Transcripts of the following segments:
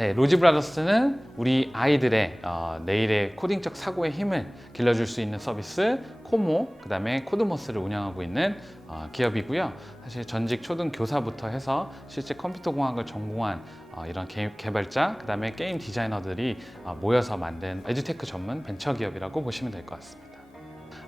네, 로지 브라더스는 우리 아이들의 어, 내일의 코딩적 사고의 힘을 길러줄 수 있는 서비스 코모, 그 다음에 코드모스를 운영하고 있는 어, 기업이고요. 사실 전직 초등 교사부터 해서 실제 컴퓨터 공학을 전공한 어, 이런 개, 개발자, 그 다음에 게임 디자이너들이 어, 모여서 만든 에듀테크 전문 벤처 기업이라고 보시면 될 것 같습니다.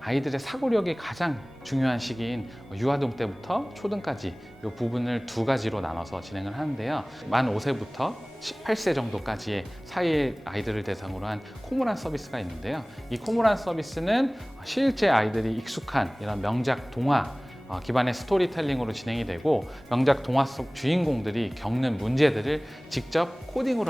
아이들의 사고력이 가장 중요한 시기인 유아동 때부터 초등까지 이 부분을 두 가지로 나눠서 진행을 하는데요. 만 5세부터 18세 정도까지의 사이의 아이들을 대상으로 한 코모란 서비스가 있는데요. 이 코모란 서비스는 실제 아이들이 익숙한 이런 명작 동화 어, 기반의 스토리텔링으로 진행이 되고 명작 동화 속 주인공들이 겪는 문제들을 직접 코딩으로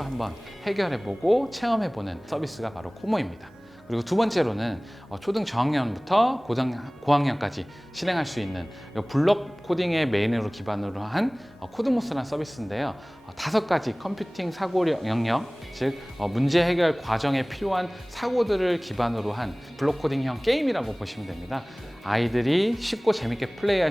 한번 해결해보고 체험해보는 서비스가 바로 코모입니다. 그리고 두 번째로는 어, 초등 저학년부터 고등, 고학년까지 실행할 수 있는 이 블록 코딩의 메인으로 기반으로 한 어, 코드모스라는 서비스인데요. 어, 다섯 가지 컴퓨팅 사고 영역, 즉 어, 문제 해결 과정에 필요한 사고들을 기반으로 한 블록 코딩형 게임이라고 보시면 됩니다. 아이들이 쉽고 재밌게 플레이할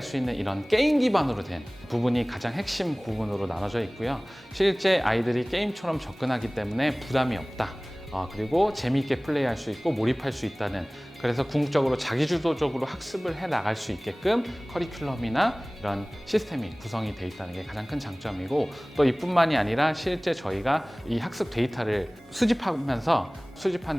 수 있는 이런 게임 기반으로 된 부분이 가장 핵심 부분으로 나눠져 있고요. 실제 아이들이 게임처럼 접근하기 때문에 부담이 없다. 어, 그리고 재미있게 플레이할 수 있고 몰입할 수 있다는 그래서 궁극적으로 자기주도적으로 학습을 해 나갈 수 있게끔 커리큘럼이나 이런 시스템이 구성이 돼 있다는 게 가장 큰 장점이고 또 이뿐만이 아니라 실제 저희가 이 학습 데이터를 수집하면서 수집한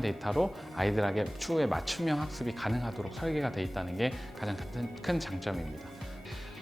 데이터로 아이들에게 추후에 맞춤형 학습이 가능하도록 설계가 돼 있다는 게 가장 큰, 큰 장점입니다.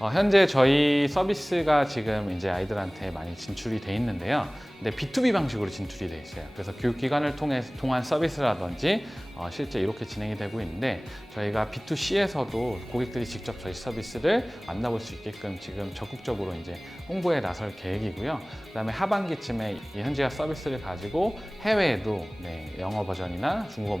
어, 현재 저희 서비스가 지금 이제 아이들한테 많이 진출이 돼 있는데요. 근데 B2B 방식으로 진출이 돼 있어요. 그래서 교육기관을 통해 통한 서비스라든지 어, 실제 이렇게 진행이 되고 있는데 저희가 B2C에서도 고객들이 직접 저희 서비스를 만나볼 수 있게끔 지금 적극적으로 이제 홍보에 나설 계획이고요. 그다음에 하반기쯤에 이 현지화 서비스를 가지고 해외에도 네, 영어 버전이나 중국어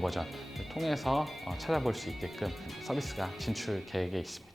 버전을 통해서 어, 찾아볼 수 있게끔 서비스가 진출 계획에 있습니다.